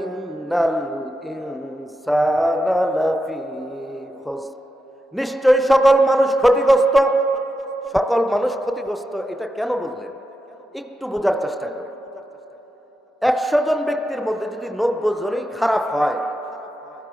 ইন্নাল নিশ্চয়ই সকল মানুষ ক্ষতিগ্রস্ত। সকল মানুষ ক্ষতিগ্রস্ত, এটা কেন বললেন? একটু বোঝার চেষ্টা করে। একশো জন ব্যক্তির মধ্যে যদি নব্বই জনই খারাপ হয়,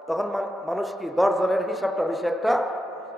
তখন মানুষ কি দশ জনের হিসাবটা বেশি একটা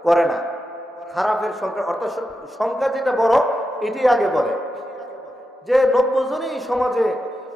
করে না? খারাপের সংখ্যা, অর্থাৎ সংখ্যা যেটা বড় এটি আগে বলে। যে নব্বই জনই সমাজে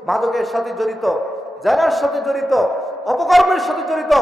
মাদকের সাথে জড়িত জানার সাথে জড়িত, অপকর্মের সাথে জড়িত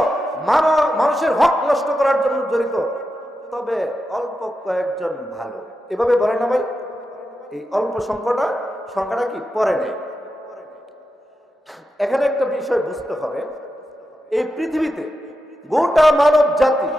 মানুষের হক নষ্ট করার জন্য জড়িত, তবে অল্প কয়েকজন ভালো। এভাবে বলে না ভাই, এই অল্প সংখ্যাটা সংখ্যাটা কি পরে নেই? এখানে একটা বিষয় বুঝতে হবে, এই পৃথিবীতে গোটা মানব জাতি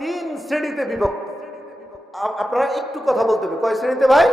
তিন শ্রেণীতে বিভক্ত। আপনারা একটু কথা বলতে হবে। কয় শ্রেণীতে ভাই?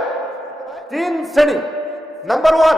তিন শ্রেণি। নাম্বার ওয়ান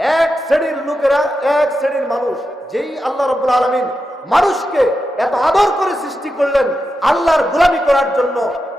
এক শ্রেণির লোকেরা, এক শ্রেণির মানুষ, যেই আল্লাহ রব্বুল আলমিন মানুষকে এত আদর করে সৃষ্টি করলেন আল্লাহর গোলামি করার জন্য,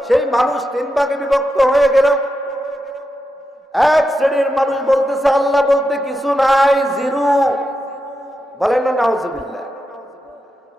সেই মানুষ তিন ভাগে বিভক্ত হয়ে গেল। এক শ্রেণির মানুষ বলতেছে, আল্লাহ বলতে কিছু নাই, জিরু। বলেন না, নাউজুবিল্লাহ।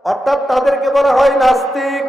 অর্থাৎ তাদেরকে বলা হয় নাস্তিক।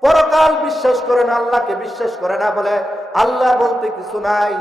পরকাল বিশ্বাস করে না, আল্লাহকে বিশ্বাস করে না বলে, আল্লাহ বলতে কিছু নাই।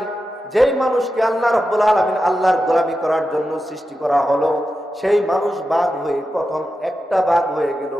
যেই মানুষকে আল্লাহ রব্বুল আলমিন আল্লাহর গোলামি করার জন্য সৃষ্টি করা হলো, সেই মানুষ বাঘ হয়ে প্রথম একটা বাঘ হয়ে গেল,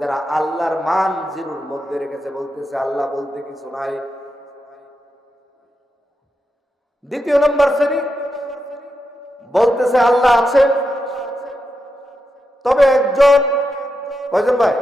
যারা আল্লাহর মান জিরুর মধ্যে রেখেছে বলতেছে, আল্লাহ বলতে কিছু নাই। দ্বিতীয় নম্বর শ্রেণি বলতেছে, আল্লাহ আছে। তবে একজন, কয়জন ভাই?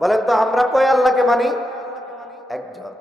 বলেন তো, আমরা কয় আল্লাহকে মানি? একজন।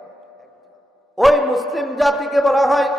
ওই মুসলিম জাতিকে বলা হয়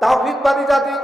তাওহিদবাদী জাতি।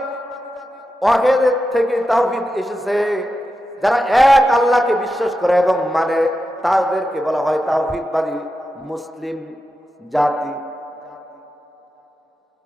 ওয়াহেদের থেকে তাওহিদ এসেছে। যারা এক আল্লাহকে বিশ্বাস করে এবং মানে তাদেরকে বলা হয় তাওহিদবাদী মুসলিম জাতি।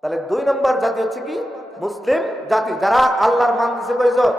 তাহলে দুই নম্বর জাতি হচ্ছে কি? মুসলিম জাতি। যারা আল্লাহর মান দিছে কয়জন?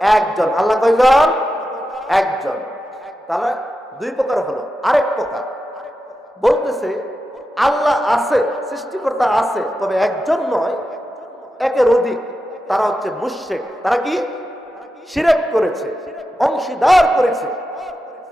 একজন। আল্লাহ কয়জন? একজন। তাহলে দুই প্রকার হলো। আরেক প্রকার। বলতেছে, আল্লাহ আছে, সৃষ্টিকর্তা আছে, তবে একজন নয় একের অধিক, তারা হচ্ছে মুশেক তারা কি? শিরেক করেছে, অংশীদার করেছে।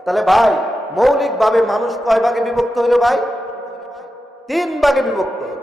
তাহলে ভাই, মৌলিকভাবে মানুষ কয় ভাগে বিভক্ত হইল ভাই? তিন ভাগে বিভক্ত হলো।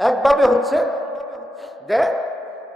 একভাবে হচ্ছে যে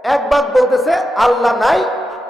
এক ভাগ বলতেছে, আল্লাহ নাই,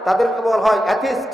তাদেরকে বলা হয় অ্যাথিস্ট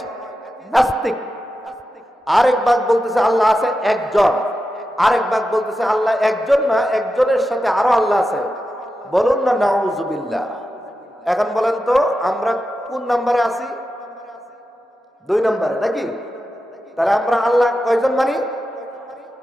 নাস্তিক। আরেক ভাগ বলতেছে, আল্লাহ আছে একজন। আরেক ভাগ বলতেছে, আল্লাহ একজন না, একজনের সাথে আরও আল্লাহ আছে। বলুন না নাউজুবিল্লাহ এখন বলেন তো, আমরা কোন নাম্বারে আছি? দুই নম্বরে, নাকি? তাহলে আমরা আল্লাহ কয়জন মানি?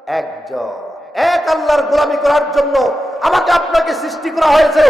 একজন। এক আল্লাহর গোলামি করার জন্য আমাকে আপনাকে সৃষ্টি করা হয়েছে।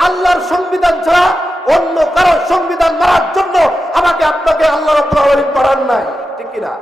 আল্লাহর সংবিধান ছাড়া অন্য কারোর সংবিধান মারার জন্য আমাকে আপনাকে আল্লাহ রব্বুল পাঠান নাই। ঠিক কিনা?